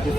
Şurada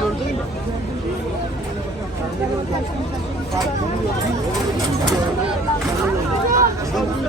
gördün mü?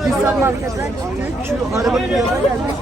Biz marketten çıktık. Şu arabanın yanına geldik.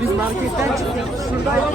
Biz marketten çıktık. Şuradaydık.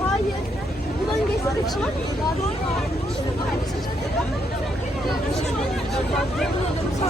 Hayır. Buradan geçtik şu an. Şoför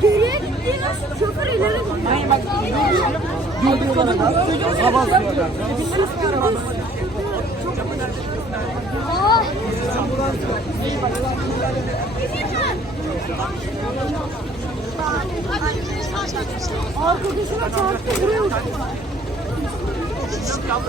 geriye gitti. Şoför ileri. Hayır bak. Güldü bana da. Hava. Arkadaşıma çarptı uçtu.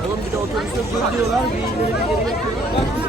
Oğlum bir de otobüste dur diyorlar. Bir ileri bir geri yapıyorlar.